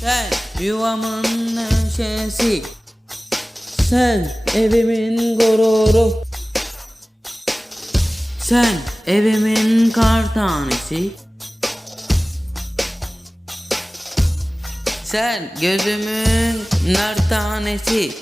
Sen yuvamın neşesi. Sen evimin gururu. Sen evimin kar Sen gözümün nar tanesi.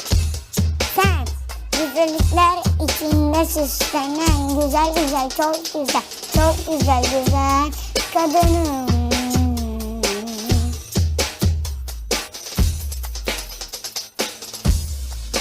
Sen güzellikler içinde süslenen güzel güzel çok güzel çok güzel güzel kadınım.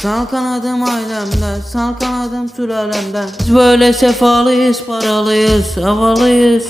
Sal kanadım ailemden, sal kanadım sülalemden. Biz böyle sefalıyız, paralıyız, havalıyız.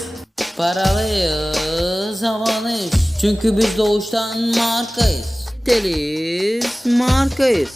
Paralıyız, havalıyız Çünkü biz doğuştan markayız. Deliyiz, markayız.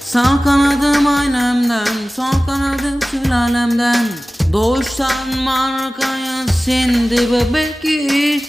Sal kanadım ailemden, sol kanadım sülalemden Doğuştan markayız, şimdi bebekiz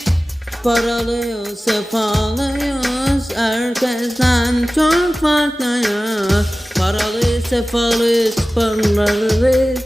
Paralıyız, sefalıyız, herkesten çok farklıyız. Paralıyız, sefalıyız, parlarız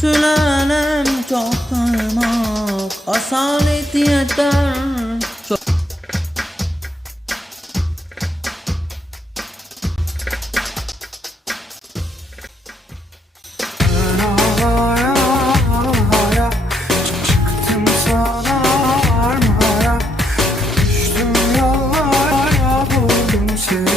Sülalem çok kaymak, asalet yeter